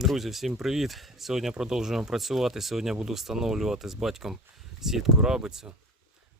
Друзі, всім привіт! Сьогодні продовжуємо працювати. Сьогодні буду встановлювати з батьком сітку рабицю.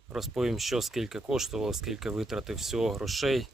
Розповім, що скільки коштувало, скільки витратив всього грошей,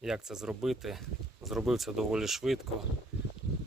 як це зробити. Зробив це доволі швидко,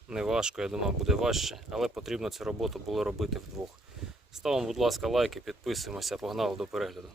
не важко, я думав, буде важче, але потрібно цю роботу було робити вдвох. Ставимо, будь ласка, лайки, підписуємося, погнали до перегляду.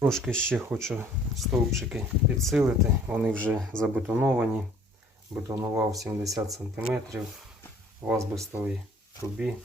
Трошки ще хочу стовпчики підсилити, вони вже забетоновані бетонував 70 см в азбестовій трубі.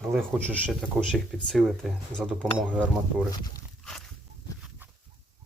Але хочу ще також їх підсилити за допомогою арматури.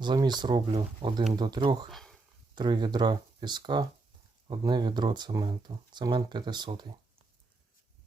Заміс роблю 1 до 3, 3 відра піска, одне відро цементу. Цемент 500.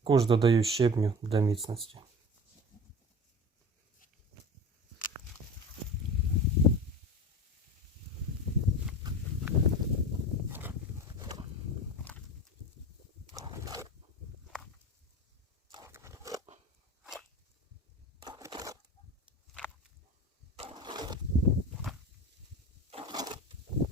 Також додаю щебню для міцності.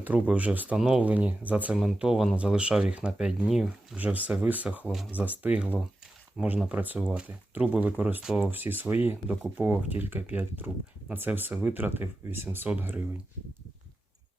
Труби вже встановлені, зацементовано, залишав їх на 5 днів, вже все висохло, застигло, можна працювати. Труби використовував всі свої, докуповував тільки 5 труб. На це все витратив 800 гривень.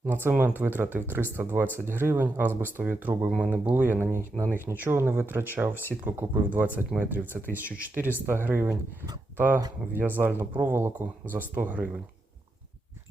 На цемент витратив 320 гривень, азбестові труби в мене були, я на них, на них нічого не витрачав. Сітку купив 20 метрів, це 1400 гривень, та в'язальну проволоку за 100 гривень.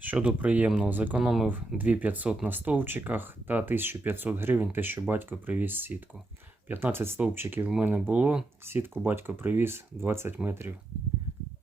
Щодо приємного, зекономив 2500 на стовпчиках та 1500 гривень те, що батько привіз сітку. 15 стовпчиків в мене було, сітку батько привіз 20 метрів,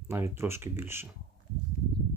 навіть трошки більше.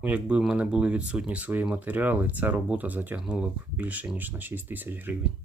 Ну, якби в мене були відсутні свої матеріали, ця робота затягнула б більше, ніж на 6 тисяч гривень.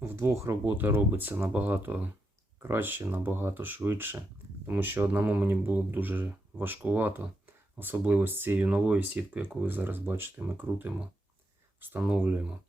Вдвох робота робиться набагато краще, набагато швидше, тому що одному мені було б дуже важкувато. Особливо з цією новою сіткою, яку ви зараз бачите, ми крутимо, встановлюємо.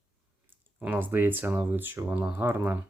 Вона здається на вид, що вона гарна.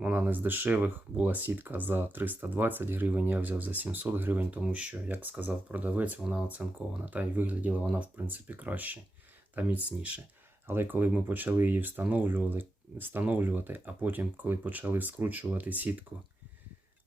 Вона не з дешевих. Була сітка за 320 гривень, я взяв за 700 гривень, тому що, як сказав продавець, вона оцинкована. Та й вигляділа вона, в принципі, краще та міцніше. Але коли ми почали її встановлювати, встановлювати, а потім, коли почали скручувати сітку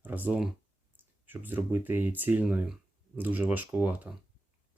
разом, щоб зробити її цільною, дуже важкувато.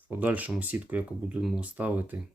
Подальшому сітку, яку будемо ставити,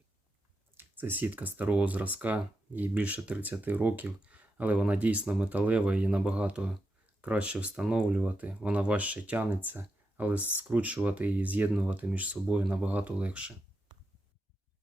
це сітка старого зразка, їй більше 30 років, але вона дійсно металева, її набагато краще встановлювати, вона важче тянеться, але скручувати її, з'єднувати між собою набагато легше.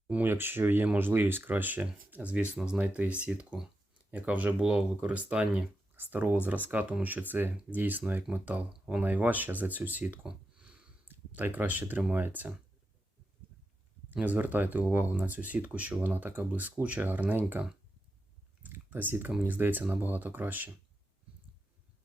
Тому, якщо є можливість, краще, звісно, знайти сітку, яка вже була у використанні старого зразка, тому що це дійсно як метал. Вона і важча за цю сітку, та й краще тримається. Не звертайте увагу на цю сітку, що вона така блискуча, гарненька. Та сітка, мені здається, набагато краще.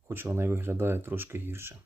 Хоч вона й виглядає трошки гірше.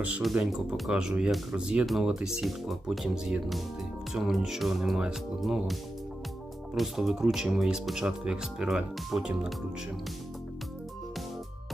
Зараз швиденько покажу, як роз'єднувати сітку, а потім з'єднувати. В цьому нічого немає складного. Просто викручуємо її спочатку як спіраль, потім накручуємо.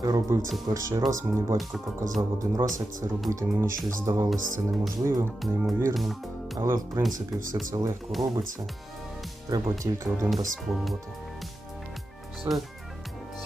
Я робив це перший раз, мені батько показав один раз, як це робити. Мені щось здавалося це неможливим, неймовірним. Але в принципі все це легко робиться. Треба тільки один раз спробувати. Все,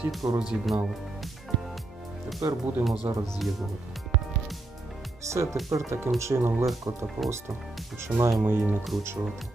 сітку роз'єднали. Тепер будемо зараз з'єднувати. Все, тепер таким чином легко та просто починаємо її накручувати.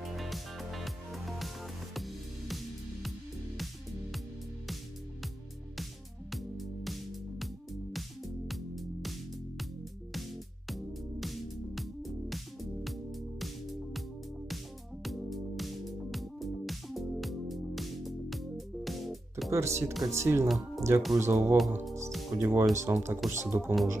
Тепер сітка цільна. Дякую за увагу. Сподіваюся, вам також це допоможе.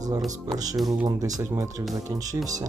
Зараз перший рулон 10 метрів закінчився.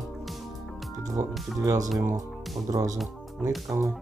Підв'язуємо одразу нитками,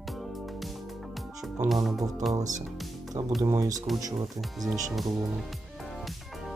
щоб вона не бовталася. Та будемо її скручувати з іншим рулоном.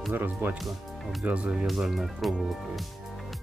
Зараз батько обв'язує в'язальною проволокою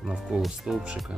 навколо стовпчика,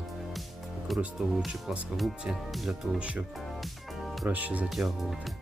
використовуючи пласкогубці для того, щоб краще затягувати.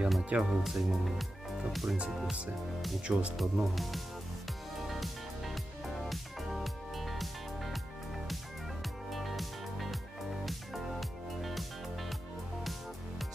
Я натягую цей момент. Та в принципі все. Нічого складного.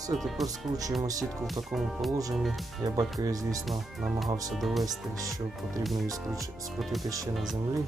Все, тепер скручуємо сітку в такому положенні. Я батькові, звісно, намагався довести, що потрібно її скрутити ще на землі,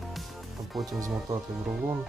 а потім змотати в рулон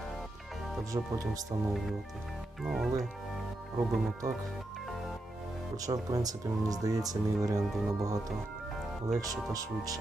та вже потім встановлювати. Ну, але робимо так. Хоча, в принципі, мені здається, мій варіант був набагато легше та швидше.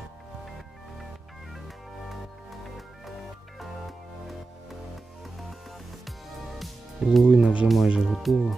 Половина вже майже готова.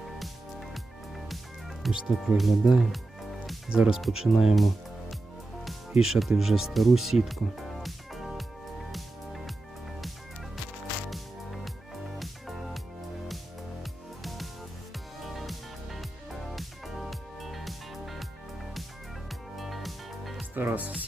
Ось так виглядає. Зараз починаємо вішати вже стару сітку.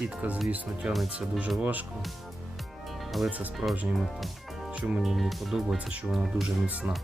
Сітка, звісно, тягнеться дуже важко, але це справжній метал. Що мені не подобається, що вона дуже міцна.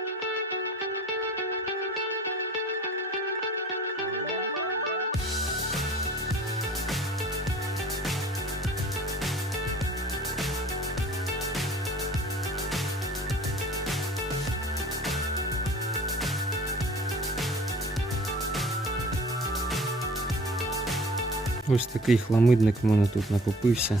Ось такий хламидник в мене тут накопився.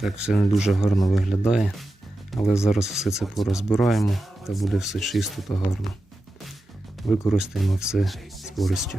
Так все не дуже гарно виглядає. Але зараз все це порозбираємо та буде все чисто та гарно. Використаємо все з користю.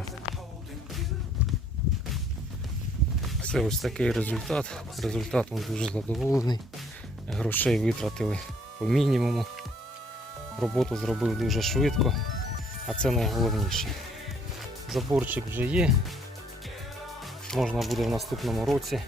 Це ось такий результат. Результатом дуже задоволений. Грошей витратили по мінімуму. Роботу зробив дуже швидко, а це найголовніше. Заборчик вже є, можна буде в наступному році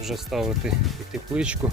вже ставити і тепличку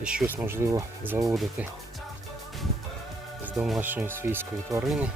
і щось можливо заводити з домашньої свійської тварини.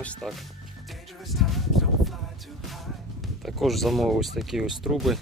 Ось так. Також замовив ось такі ось труби.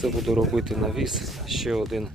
Це буду робити навіс. Ще один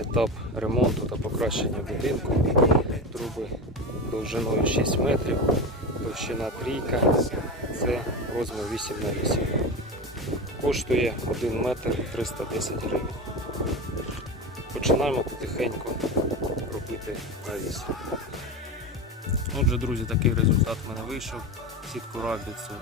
етап ремонту та покращення будинку. Труби довжиною 6 метрів, товщина трійка, це розмір 8 на 8. Коштує 1 метр 310 гривень. Починаємо потихеньку робити навіс. Отже, друзі, такий результат в мене вийшов. Сітку рабіцу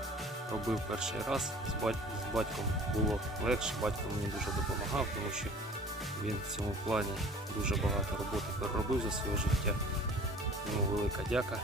робив перший раз. З, батьком було легше, батько мені дуже допомагав, тому що він в цьому плані дуже багато роботи переробив за своє життя. Йому велика дяка.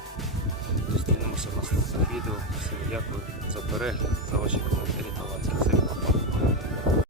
Зустрінемося в наступних відео. Всім дякую за перегляд, за ваші коментарі та лайки. Всім па-па.